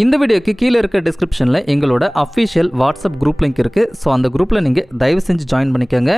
இந்த வீடியோக்கு கீழே இருக்க டிஸ்கிரிப்ஷனில் எங்களோட அஃபிஷியல் வாட்ஸ்அப் குரூப் லிங்க் இருக்குது ஸோ அந்த குரூப்பில் நீங்கள் தயவு செஞ்சு ஜாயின் பண்ணிக்கோங்க.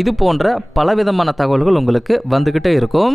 இது போன்ற பலவிதமான தகவல்கள் உங்களுக்கு வந்துக்கிட்டே இருக்கும்.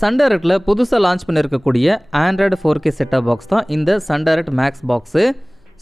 சன்டைரக்டில் புதுசாக லான்ச் பண்ணியிருக்கக்கூடிய ஆண்ட்ராய்டு ஃபோர் கே செட்டாக பாக்ஸ் தான் இந்த சன்டைரக்ட் மேக்ஸ் பாக்ஸு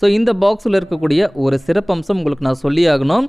ஸோ இந்த பாக்ஸில் இருக்கக்கூடிய ஒரு சிறப்பம்சம் உங்களுக்கு நான் சொல்லி ஆகணும்.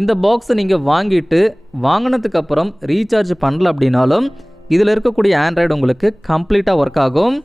இந்த பாக்ஸை நீங்கள் வாங்கிட்டு வாங்கினதுக்கப்புறம் ரீசார்ஜ் பண்ணல அப்படின்னாலும் இதில் இருக்கக்கூடிய ஆண்ட்ராய்டு உங்களுக்கு கம்ப்ளீட்டாக ஒர்க் ஆகும்.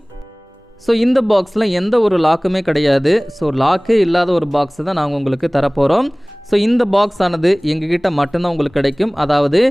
ஸோ இந்த பாக்ஸில் எந்த ஒரு லாக்குமே கிடையாது. ஸோ லாக்கே இல்லாத ஒரு பாக்ஸ் தான் நாங்கள் உங்களுக்கு தரப்போகிறோம் ஸோ இந்த பாக்ஸ் ஆனது எங்ககிட்ட மட்டும்தான் உங்களுக்கு கிடைக்கும். அதாவது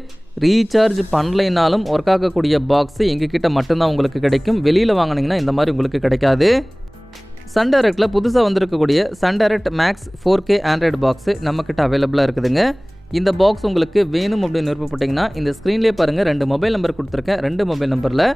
ரீசார்ஜ் பண்ணலைனாலும் ஒர்க் ஆகக்கூடிய பாக்ஸு எங்ககிட்ட மட்டும்தான் உங்களுக்கு கிடைக்கும். வெளியில் வாங்கினீங்கன்னா இந்த மாதிரி உங்களுக்கு கிடைக்காது. சன் டைரக்டில் புதுசாக வந்திருக்கக்கூடிய Sun Direct Max four K android box நம்மக்கிட்ட அவைலபிளாக இருக்குதுங்க. இந்த பாக்ஸ் உங்களுக்கு வேணும் அப்படின்னு விருப்பப்பட்டிங்கன்னா இந்த ஸ்க்ரீன்லேயே பாருங்கள் ரெண்டு மொபைல் நம்பர் கொடுத்துருக்கேன். ரெண்டு மொபைல் நம்பரில்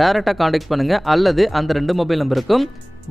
டேரெக்டாக காண்டாக்ட் பண்ணுங்கள் அல்லது அந்த ரெண்டு மொபைல் நம்பருக்கும்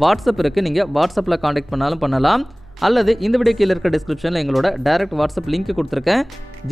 வாட்ஸ்அப் இருக்குது நீங்கள் வாட்ஸ்அப்பில் காண்டாக்ட் பண்ணாலும் பண்ணலாம். அல்லது இந்த வீடியோ கீழே இருக்க டிஸ்கிரிப்ஷனில் எங்களோட டேரக்ட் வாட்ஸ்அப் லிங்க் கொடுத்துருக்கேன்.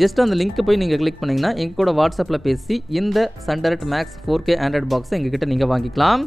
ஜஸ்ட் அந்த லிங்க்கு போய் நீங்கள் கிளிக் பண்ணிங்கன்னா எங்கள் கூட வாட்ஸ்அப்பில் பேசி இந்த Sun Direct Max four K android பாக்ஸை எங்ககிட்ட நீங்கள் வாங்கிக்கலாம்.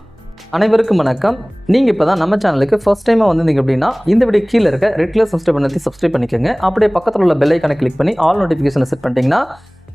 அனைவருக்கும் வணக்கம். நீங்கள் இப்போ தான் நம்ம சேனலுக்கு ஃபர்ஸ்ட் டைமாக வந்திருந்தீங்க அப்படின்னா இந்த வீடியோ கீழே இருக்க ரெட் கலர் சப்ஸ்கிரைப் பண்ணி சப்ஸ்கிரைப் பண்ணிக்கோங்க. அப்படியே பக்கத்தில் உள்ள பெல் ஐக்கானை கிளிக் பண்ணி ஆல் நோட்டிஃபிகேஷனை செட் பண்ணிட்டீங்கன்னா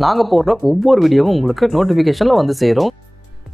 நாங்கள் போடுற ஒவ்வொரு வீடியோவும் உங்களுக்கு நோட்டிஃபிகேஷனில் வந்து சேரும்.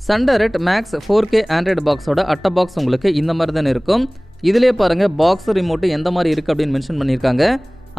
Sun Direct Max four K android பாக்ஸோட அட்டை பாக்ஸ் உங்களுக்கு இந்த மாதிரி தானே இருக்கும். இதிலே பாருங்கள் பாக்ஸ் ரிமோட்டு எந்த மாதிரி இருக்குது அப்படின்னு மென்ஷன் பண்ணியிருக்காங்க.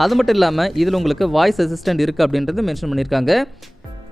அது மட்டும் இல்லாமல் இதில் உங்களுக்கு வாய்ஸ் அசிஸ்டன்ட் இருக்குது அப்படின்றது மென்ஷன் பண்ணியிருக்காங்க.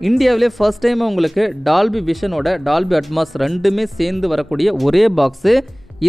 இந்தியாவிலே ஃபர்ஸ்ட் டைம் உங்களுக்கு டால்பி விஷனோட டால்பி அட்மாஸ் ரெண்டுமே சேர்ந்து வரக்கூடிய ஒரே பாக்ஸு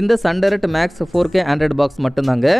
இந்த Sun Direct Max four K android box மட்டும்தாங்க.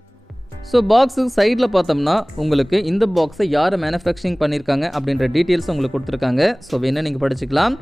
ஸோ பாக்ஸு சைடில் பார்த்தோம்னா உங்களுக்கு இந்த பாக்ஸை யார் மேனுஃபேக்சரிங் பண்ணியிருக்காங்க அப்படின்ற டீட்டெயில்ஸ் உங்களுக்கு கொடுத்துருக்காங்க. ஸோ வேணால் நீங்கள் படிச்சுக்கலாம்.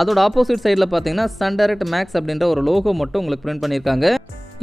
அதோட ஆப்போசிட் சைடில் பார்த்தீங்கன்னா சன் டைரக்ட் மேக்ஸ் அப்படின்ற ஒரு லோகோ மட்டும் உங்களுக்கு பிரிண்ட் பண்ணியிருக்காங்க.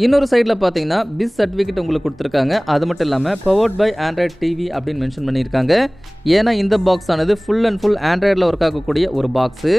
இன்னொரு சைடில் பார்த்தீங்கன்னா பிஸ் சர்டிஃபிகேட் உங்களுக்கு கொடுத்துருக்காங்க. அது மட்டும் இல்லாமல் பவர்ட் பை ஆண்ட்ராய்ட் டிவி அப்படின்னு மென்ஷன் பண்ணியிருக்காங்க. ஏன்னா இந்த பாக்ஸ் ஆனது ஃபுல் அண்ட் ஃபுல் ஆண்ட்ராய்டில் ஒர்க் ஆகக்கூடிய ஒரு பாக்ஸு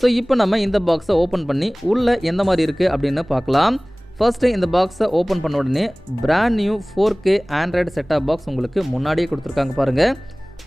ஸோ இப்போ நம்ம இந்த பாக்ஸை ஓப்பன் பண்ணி உள்ளே எந்த மாதிரி இருக்குது அப்படின்னு பார்க்கலாம். ஃபர்ஸ்ட்டு இந்த பாக்ஸை ஓப்பன் பண்ண உடனே brand new four K android set top box உங்களுக்கு முன்னாடியே கொடுத்துருக்காங்க பாருங்கள்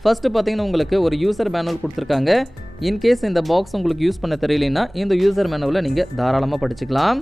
ஃபஸ்ட்டு பார்த்தீங்கன்னா உங்களுக்கு ஒரு யூசர் மேனுவல் கொடுத்துருக்காங்க. இன்கேஸ் இந்த பாக்ஸ் உங்களுக்கு யூஸ் பண்ண தெரியலனா இந்த யூசர் மேனுவலை நீங்கள் தாராளமாக படிச்சுக்கலாம்.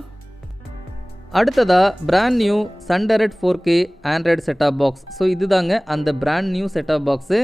அடுத்ததாக brand new Sun Direct four K android set top box so இதுதாங்க அந்த brand new set top box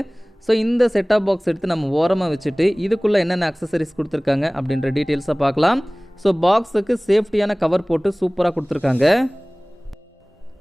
so இந்த செட்டாப் பாக்ஸ் எடுத்து நம்ம ஓரமாக வச்சுட்டு இதுக்குள்ளே என்னென்ன அக்சசரிஸ் கொடுத்துருக்காங்க அப்படின்ற டீட்டெயில்ஸை பார்க்கலாம். ஸோ பாக்ஸுக்கு சேஃப்டியான கவர் போட்டு சூப்பராக கொடுத்துருக்காங்க.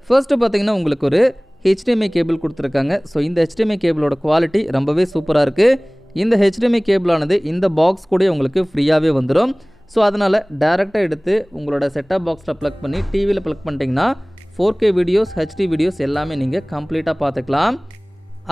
ஃபர்ஸ்ட்டு பார்த்தீங்கன்னா உங்களுக்கு ஒரு ஹெச்டிஎம்ஐ கேபிள் கொடுத்துருக்காங்க. ஸோ இந்த ஹெச்டிஎம்ஐ கேபிளோட குவாலிட்டி ரொம்பவே சூப்பராக இருக்குது இந்த ஹெச்டிஎம்ஐ கேபிளானது இந்த பாக்ஸ் கூட உங்களுக்கு ஃப்ரீயாகவே வந்துடும் ஸோ அதனால் டேரெக்டாக எடுத்து உங்களோட செட்டப் பாக்ஸில் ப்ளக் பண்ணி டிவியில் ப்ளக் பண்ணிட்டீங்கன்னா four K videos HD videos எல்லாமே நீங்கள் கம்ப்ளீட்டாக பார்த்துக்கலாம்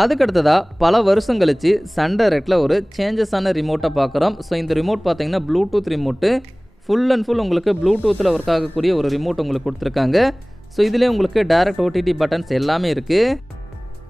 அதுக்கடுத்ததாக பல வருஷம் கழித்து சன் டைரக்டில் ஒரு சேஞ்சஸான ரிமோட்டை பார்க்குறோம் ஸோ இந்த ரிமோட் பார்த்தீங்கன்னா Bluetooth remote full and full உங்களுக்கு ப்ளூடூத்தில் ஒர்க் ஆகக்கூடிய ஒரு ரிமோட் உங்களுக்கு கொடுத்துருக்காங்க. ஸோ இதிலே உங்களுக்கு டைரக்ட் ஓடிடி பட்டன்ஸ் எல்லாமே இருக்குது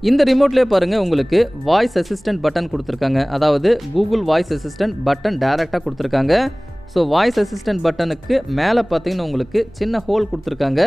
இந்த ரிமோட்லேயே பாருங்கள் உங்களுக்கு வாய்ஸ் அசிஸ்டன்ட் பட்டன் கொடுத்துருக்காங்க. அதாவது கூகுள் வாய்ஸ் அசிஸ்டன்ட் பட்டன் டேரெக்டாக கொடுத்துருக்காங்க. ஸோ வாய்ஸ் அசிஸ்டன்ட் பட்டனுக்கு மேலே பார்த்தீங்கன்னா உங்களுக்கு சின்ன ஹோல் கொடுத்துருக்காங்க.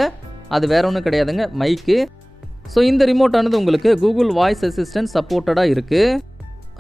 அது வேற ஒன்றும் கிடையாதுங்க மைக்கு ஸோ இந்த ரிமோட்டானது உங்களுக்கு கூகுள் வாய்ஸ் அசிஸ்டன்ட் சப்போர்ட்டடாக இருக்குது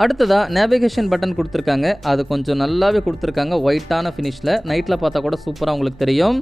அடுத்ததாக நேவிகேஷன் பட்டன் கொடுத்துருக்காங்க. அது கொஞ்சம் நல்லாவே கொடுத்துருக்காங்க ஒயிட்டான ஃபினிஷில் நைட்டில் பார்த்தா கூட சூப்பராக உங்களுக்கு தெரியும்.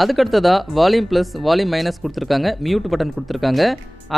அதுக்கடுத்ததாக வால்யூம் ப்ளஸ் வால்யூம் மைனஸ் கொடுத்துருக்காங்க. மியூட் பட்டன் கொடுத்துருக்காங்க.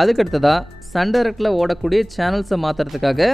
அதுக்கடுத்ததாக சண்டரக்டில் ஓடக்கூடிய சேனல்ஸை மாற்றுறதுக்காக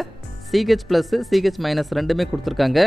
சிஹெச் ப்ளஸ்ஸு சிஹெச் மைனஸ் ரெண்டுமே கொடுத்துருக்காங்க.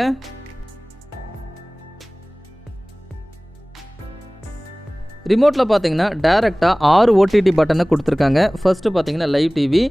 ரிமோட்டில் பார்த்தீங்கன்னா டேரெக்டாக ஆறு ஓடிடி பட்டனை கொடுத்துருக்காங்க. ஃபஸ்ட்டு பார்த்தீங்கன்னா லைவ் டிவி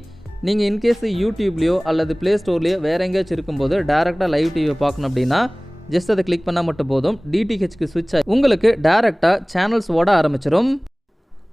நீங்கள் இன்கேஸ் யூடியூப்லேயோ அல்லது ப்ளே ஸ்டோர்லேயோ வேறு எங்கேயாச்சும் இருக்கும்போது டேரெக்டாக லைவ் டிவியை பார்க்கணும் அப்படின்னா ஜஸ்ட் அதை கிளிக் பண்ணால் மட்டும் போதும். டிடிஹெச்க்கு ஸ்விட்ச் ஆகி உங்களுக்கு டேரெக்டாக சேனல்ஸ் ஓட ஆரம்பிச்சிடும்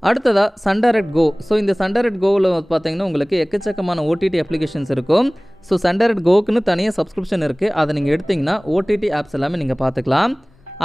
அடுத்ததாக சன் டைரக்ட் கோ ஸோ இந்த சன் டைரக்ட் கோவில் பார்த்தீங்கன்னா உங்களுக்கு எக்கச்சக்கமான ஓடிடி அப்ளிகேஷன்ஸ் இருக்கும். ஸோ சன் டைரக்ட் கோக்குன்னு தனியாக சப்ஸ்கிரிப்ஷன் இருக்குது அதை நீங்கள் எடுத்திங்கன்னா ஓடிடி ஆப்ஸ் எல்லாமே நீங்கள் பார்த்துக்கலாம்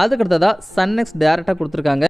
அதுக்கடுத்ததாக சன் நெக்ஸ்ட் டேரெக்டாக கொடுத்துருக்காங்க.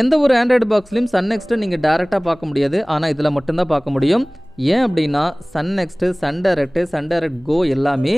எந்த ஒரு ஆண்ட்ராய்டு பாக்ஸ்லையும் சன் நெக்ஸ்ட்டை நீங்கள் டேரெக்டாக பார்க்க முடியாது. ஆனால் இதில் மட்டும்தான் பார்க்க முடியும். ஏன் அப்படின்னா Sun Next Sun Direct Sun Direct Go எல்லாமே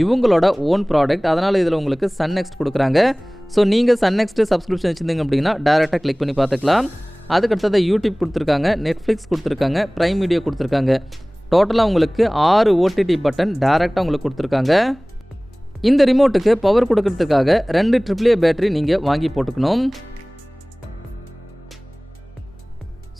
இவங்களோட ஓன் ப்ராடக்ட் அதனால் இதில் உங்களுக்கு சன் நெக்ஸ்ட் கொடுக்குறாங்க. ஸோ நீங்கள் சன் நெக்ஸ்ட்டு சப்ஸ்கிரிப்ஷன் வச்சுருந்தீங்க அப்படின்னா டேரெக்டாக கிளிக் பண்ணி பார்த்துக்கலாம். அதுக்கடுத்தது யூடியூப் கொடுத்துருக்காங்க நெட்ஃப்ளிக்ஸ் கொடுத்துருக்காங்க ப்ரைம் வீடியோ கொடுத்துருக்காங்க. டோட்டலாக உங்களுக்கு ஆறு ஓடிடி பட்டன் டேரெக்டாக உங்களுக்கு கொடுத்துருக்காங்க. இந்த ரிமோட்டுக்கு பவர் கொடுக்கறதுக்காக ரெண்டு ட்ரிபிள் பேட்டரி நீங்கள் வாங்கி போட்டுக்கணும்.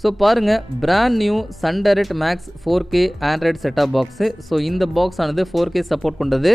ஸோ பாருங்கள் brand new Sun Direct Max four K Android set top box so இந்த பாக்ஸ் ஆனது ஃபோர் கே சப்போர்ட் கொண்டது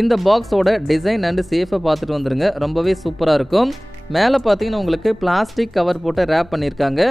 இந்த பாக்ஸோட டிசைன் அண்டு சேஃபை பார்த்துட்டு வந்துருங்க. ரொம்பவே சூப்பராக இருக்கும். மேலே பார்த்தீங்கன்னா உங்களுக்கு பிளாஸ்டிக் கவர் போட்டு ரேப் பண்ணியிருக்காங்க.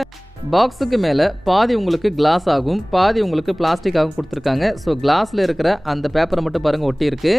பாக்ஸுக்கு மேலே பாதி உங்களுக்கு கிளாஸ் ஆகும். பாதி உங்களுக்கு பிளாஸ்டிக் ஆகும் கொடுத்துருக்காங்க. ஸோ கிளாஸில் இருக்கிற அந்த பேப்பரை மட்டும் பாருங்கள் ஒட்டியிருக்கு.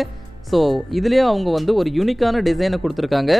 ஸோ இதுலேயே அவங்க வந்து ஒரு யூனிக்கான டிசைனை கொடுத்துருக்காங்க.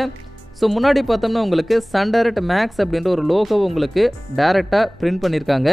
ஸோ முன்னாடி பார்த்தோம்னா உங்களுக்கு சன் டைரக்ட் மேக்ஸ் அப்படின்ற ஒரு லோகோ உங்களுக்கு டேரெக்டாக பிரிண்ட் பண்ணியிருக்காங்க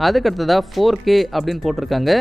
அதுக்கடுத்ததாக ஃபோர் கே அப்படின்னு போட்டிருக்காங்க.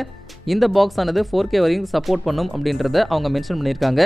இந்த பாக்ஸ் ஆனது ஃபோர் கே வரையும் சப்போர்ட் பண்ணும் அப்படின்றத அவங்க மென்ஷன் பண்ணியிருக்காங்க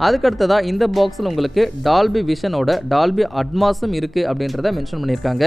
அதுக்கடுத்ததாக இந்த பாக்ஸில் உங்களுக்கு டால்பி விஷனோட டால்பி அட்மாஸும் இருக்குது அப்படின்றத மென்ஷன் பண்ணியிருக்காங்க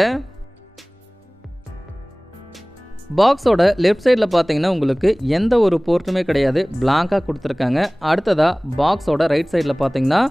பாக்ஸோட லெஃப்ட் சைடில் பார்த்தீங்கன்னா உங்களுக்கு எந்த ஒரு போர்ட்டுமே கிடையாது. பிளாங்காக கொடுத்துருக்காங்க. அடுத்ததாக பாக்ஸோட ரைட் சைடில் பார்த்தீங்கன்னா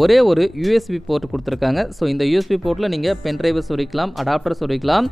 ஒரே ஒரு யூஎஸ்பி போர்ட் கொடுத்துருக்காங்க. ஸோ இந்த யூஎஸ்பி போர்ட்டில் நீங்கள் பென்ட்ரைவை சொருக்கலாம் அடாப்டர் சொருக்கலாம்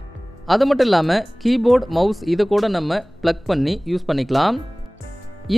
அது மட்டும் இல்லாமல் கீபோர்ட் மவுஸ் இதை கூட நம்ம ப்ளக் பண்ணி யூஸ் பண்ணிக்கலாம்.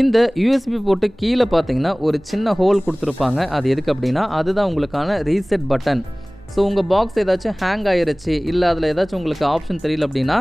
இந்த யூஎஸ்பி போட்டு கீழே பார்த்தீங்கன்னா ஒரு சின்ன ஹோல் கொடுத்துருப்பாங்க. அது எதுக்கு அப்படின்னா அதுதான் உங்களுக்கான ரீசெட் பட்டன் ஸோ உங்கள் பாக்ஸ் ஏதாச்சும் ஹேங் ஆயிருச்சு இல்லை அதில் ஏதாச்சும் உங்களுக்கு ஆப்ஷன் தெரியல அப்படின்னா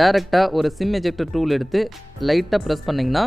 டேரெக்டாக ஒரு சிம் எஜெக்டர் டூல் எடுத்து லைட்டாக ப்ரெஸ் பண்ணிங்கன்னா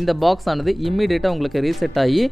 இந்த பாக்ஸ் ஆனது இம்மீடியட்டாக உங்களுக்கு ரீசெட் ஆகி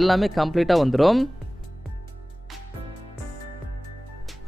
எல்லாமே கம்ப்ளீட்டாக வந்துடும்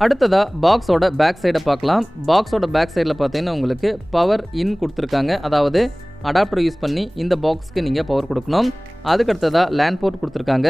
அடுத்ததாக பாக்ஸோட பேக் சைடை பார்க்கலாம். பாக்ஸோட பேக் சைடில் பார்த்தீங்கன்னா உங்களுக்கு பவர் இன் கொடுத்துருக்காங்க. அதாவது அடாப்டர் யூஸ் பண்ணி இந்த பாக்ஸ்க்கு நீங்கள் பவர் கொடுக்கணும். அதுக்கு அடுத்ததாக லேண்ட் போர்ட் கொடுத்துருக்காங்க.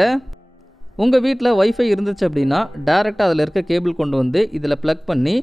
உங்கள் வீட்டில் ஒய்ஃபை இருந்துச்சு அப்படின்னா டேரெக்டாக அதில் இருக்க கேபிள் கொண்டு வந்து இதில் ப்ளக் பண்ணி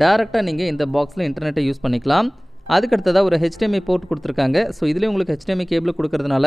டேரெக்டாக நீங்கள் இந்த பாக்ஸில் இன்டர்நெட்டை யூஸ் பண்ணிக்கலாம். அதுக்கு அடுத்ததாக ஒரு ஹெச்டிஎம்ஐ போர்ட் கொடுத்துருக்காங்க. ஸோ இதுலேயே உங்களுக்கு ஹெச்டிஎம்ஐ கேபிள் கொடுக்கறதுனால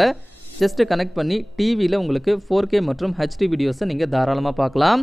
ஜஸ்ட்டு கனெக்ட் பண்ணி டிவியில் உங்களுக்கு ஃபோர் கே மற்றும் ஹெச்டி வீடியோஸை நீங்கள் தாராளமாக பார்க்கலாம்.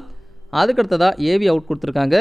அதுக்கடுத்ததாக ஏவி அவுட் கொடுத்துருக்காங்க.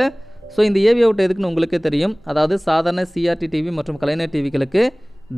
ஸோ இந்த ஏவி அவுட் எதுக்குன்னு உங்களுக்கே தெரியும். அதாவது சாதாரண சிஆர்டி டிவி மற்றும் கலைஞர் டிவிகளுக்கு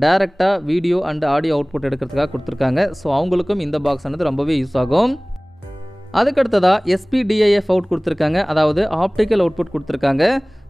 டேரெக்டாக வீடியோ அண்ட் ஆடியோ அவுட்புட் எடுக்கிறதுக்காக கொடுத்துருக்காங்க. ஸோ அவங்களுக்கும் இந்த பாக்ஸ் ஆனது ரொம்பவே யூஸ் ஆகும். அதுக்கு அடுத்ததாக எஸ்பிடிஐஎஃப் அவுட் கொடுத்துருக்காங்க. அதாவது ஆப்டிக்கல் அவுட்புட் கொடுத்துருக்காங்க.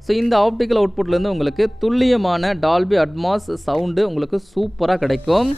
ஸோ இந்த ஆப்டிக்கல் அவுட்புட்லேருந்து உங்களுக்கு துல்லியமான டால்பி அட்மாஸ் சவுண்டு உங்களுக்கு சூப்பராக கிடைக்கும்.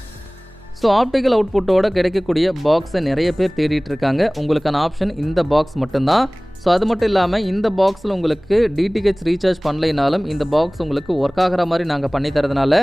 ஸோ ஆப்டிக்கல் அவுட்புட்டோட கிடைக்கக்கூடிய பாக்ஸை நிறைய பேர் தேடிட்டு இருக்காங்க. உங்களுக்கான ஆப்ஷன் இந்த பாக்ஸ் மட்டும்தான். ஸோ அது மட்டும் இல்லாமல் இந்த பாக்ஸில் உங்களுக்கு டிடிஹெச் ரீசார்ஜ் பண்ணலைனாலும் இந்த பாக்ஸ் உங்களுக்கு ஒர்க் ஆகிற மாதிரி நாங்கள் பண்ணி தரதுனால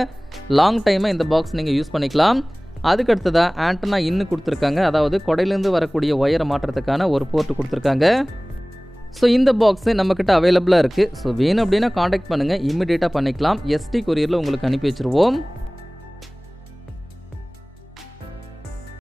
லாங் டைமாக இந்த பாக்ஸ் நீங்கள் யூஸ் பண்ணிக்கலாம். அதுக்கு அடுத்ததாக ஆண்டனா இன்னு கொடுத்துருக்காங்க. அதாவது கொடையிலேருந்து வரக்கூடிய ஒயரை மாற்றுறதுக்கான ஒரு போர்ட்டு கொடுத்துருக்காங்க. ஸோ இந்த பாக்ஸு நம்மக்கிட்ட அவைலபிளாக இருக்குது ஸோ வேணும் அப்படின்னா காண்டாக்ட் பண்ணுங்கள் இம்மிடியேட்டாக பண்ணிக்கலாம். எஸ்டி கொரியரில் உங்களுக்கு அனுப்பி வச்சுருவோம்.